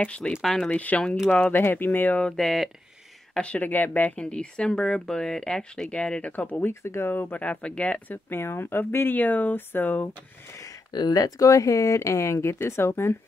actually finally showing you all the Happy Mail that I should have got back in December, but actually got it a couple weeks ago, but I forgot to film a video. So let's go ahead and get this open.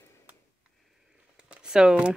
So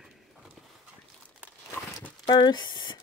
first,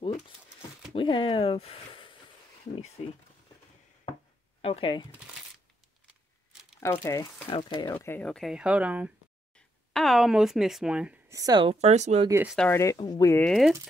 whoops, we have, let me see. Okay. Okay, okay, okay, okay. Hold on. I almost missed one. So, first we'll get started with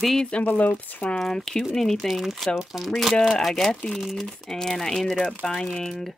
these envelopes from Cute Neni Things. So, from Rita, I got these, and I ended up buying...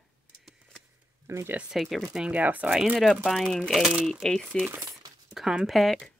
Let me just take everything out. So, I ended up buying a A6 compact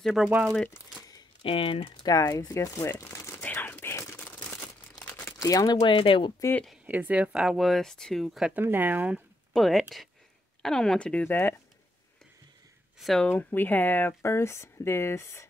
zipper wallet. And, guys, guess what? They don't fit. The only way they would fit is if I was to cut them down, but I don't want to do that. So we have first this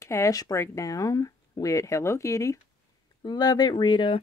cash breakdown with Hello Kitty. Love it, Rita.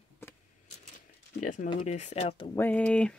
Just move this out the way.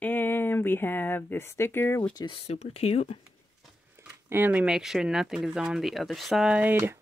And we have this sticker, which is super cute. And we make sure nothing is on the other side.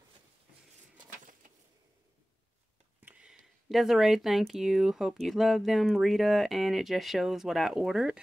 Desiree, thank you. Hope you love them. Rita, and it just shows what I ordered.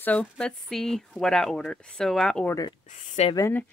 So let's see what I ordered. So I ordered seven,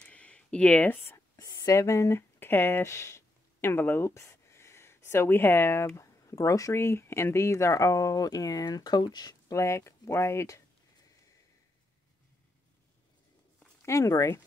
yes, seven cash envelopes. So we have grocery, and these are all in Coach black, white, and gray.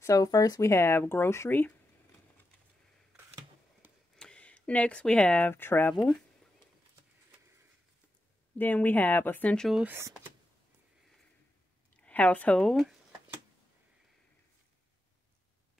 So first we have grocery. Next, we have travel. Then we have essentials, household,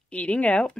eating out,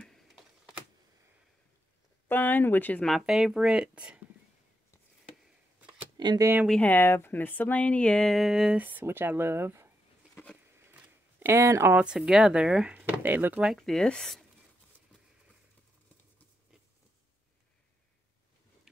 fun, which is my favorite. And then we have miscellaneous, which I love. And all together, they look like this.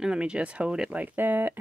And let me just hold it like that.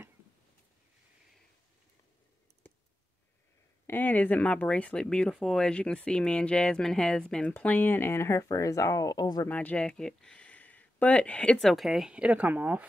And isn't my bracelet beautiful? As you can see, me and Jasmine has been playing and her fur is all over my jacket. But it's okay. It'll come off.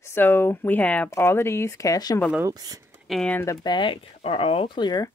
So we have all of these cash envelopes and the back are all clear.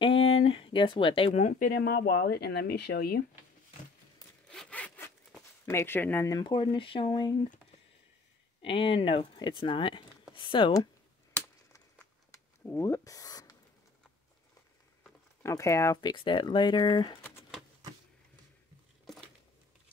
And guess what? They won't fit in my wallet. And let me show you. Make sure nothing important is showing. And no, it's not. So, whoops. Okay, I'll fix that later.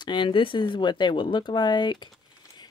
And this is what they would look like.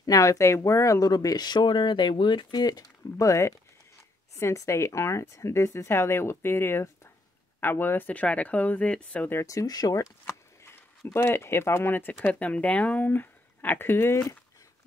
Now, if they were a little bit shorter, they would fit. But since they aren't, this is how they would fit if I was to try to close it. So they're too short. But if I wanted to cut them down, I could.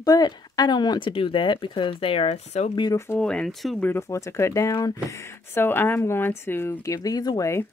But I don't want to do that because they are so beautiful and too beautiful to cut down. So I'm going to give these away.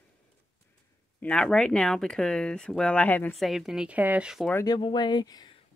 Not right now because, well, I haven't saved any cash for a giveaway.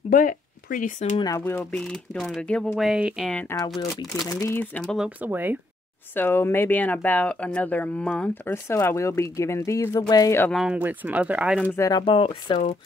But pretty soon I will be doing a giveaway and I will be giving these envelopes away. So maybe in about another month or so I will be giving these away along with some other items that I bought. So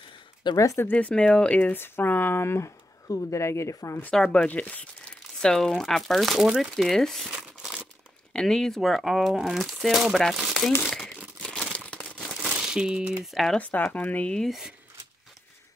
the rest of this mail is from who did I get it from? Star Budgets. So I first ordered this. And these were all on sale, but I think she's out of stock on these.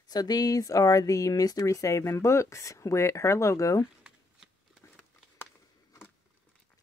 So these are the Mystery Saving books with her logo.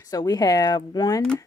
So we have one.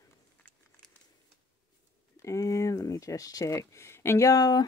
And let me just check. And y'all,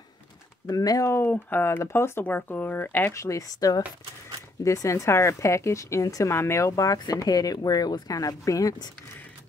the mail, uh, the postal worker actually stuffed this entire package into my mailbox and had it where it was kind of bent.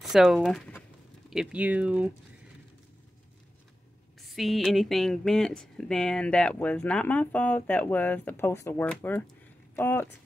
So if you see anything bent, then that was not my fault. That was the postal worker fault.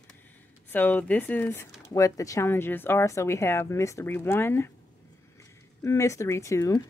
So this is what the challenges are. So we have Mystery 1, Mystery 2,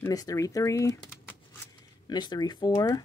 Mystery 3, Mystery 4,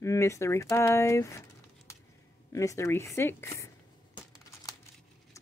Mystery 5, Mystery 6,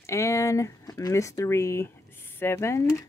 and Mystery 7.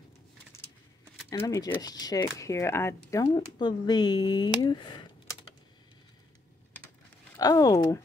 And let me just check here. I don't believe... Oh.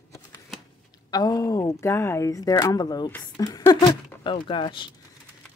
Oh, guys, they're envelopes. oh, gosh.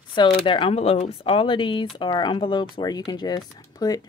So they're envelopes. All of these are envelopes where you can just put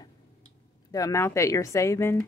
the amount that you're saving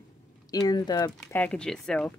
in the package itself.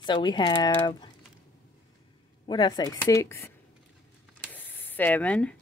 So we have, what did I say, six, seven,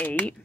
eight,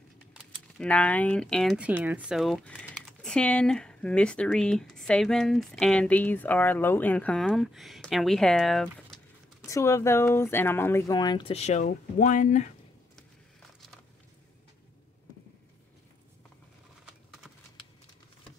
nine, and 10. So 10 mystery savings and these are low income and we have two of those and I'm only going to show one.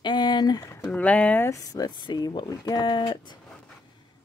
And last let's see what we got.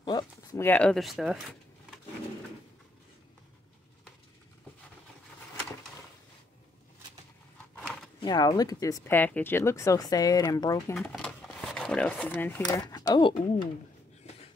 Well we got other stuff Y'all, look at this package. It looks so sad and broken. What else is in here? Oh, ooh.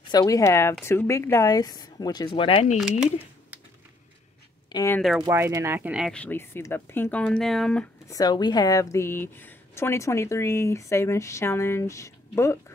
So we have two big dice, which is what I need. And they're white and I can actually see the pink on them. So we have the 2023 Savings Challenge book.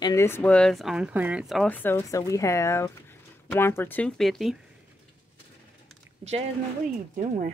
And this was on clearance also. So we have one for 250 Jasmine, what are you doing?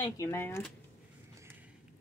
Thank you, man.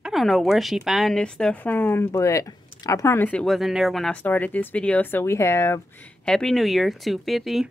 I don't know where she find this stuff from, but I promise it wasn't there when I started this video. So we have Happy New Year 250.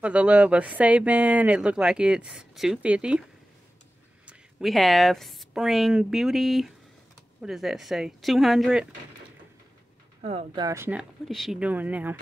For the love of saving, it looked like it's 250. We have Spring Beauty. What does that say? 200. Oh gosh, now what is she doing now?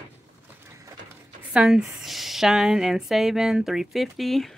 Sunshine and Saving 350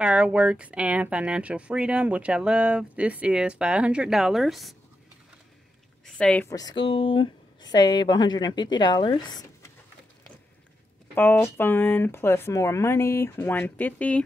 fireworks and financial freedom which i love. This is $500 save for school save $150 fall fun plus more money 150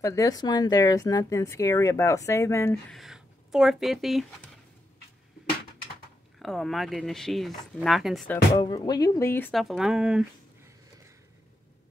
for this one there's nothing scary about saving 450 oh my goodness she's knocking stuff over. Will you leave stuff alone?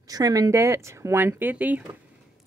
Trimming debt 150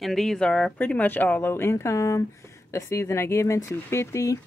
and these are pretty much all low income. The season of giving 250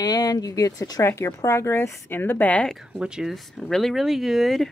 and you get to track your progress in the back, which is really, really good.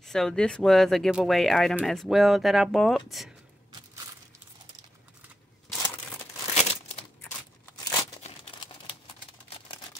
So this was a giveaway item as well that I bought.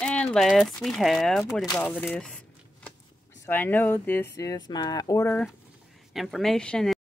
And last we have, what is all of this? So I know this is my order information.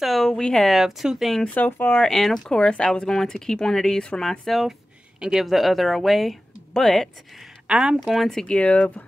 So we have two things so far. And of course, I was going to keep one of these for myself and give the other away. But I'm going to give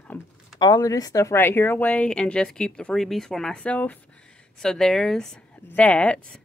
all of this stuff right here away and just keep the freebies for myself. So there's that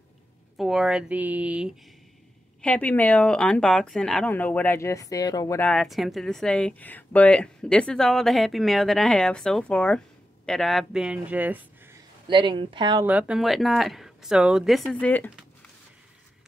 for the Happy Mail unboxing. I don't know what I just said or what I attempted to say. But this is all the Happy Mail that I have so far that I've been just letting pile up and whatnot. So this is it.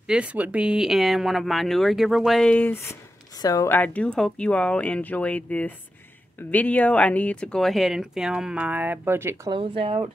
This would be in one of my newer giveaways. So I do hope you all enjoyed this video. I need to go ahead and film my budget closeout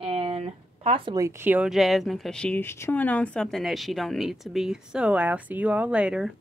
and possibly kill Jasmine because she's chewing on something that she don't need to be. So I'll see you all later.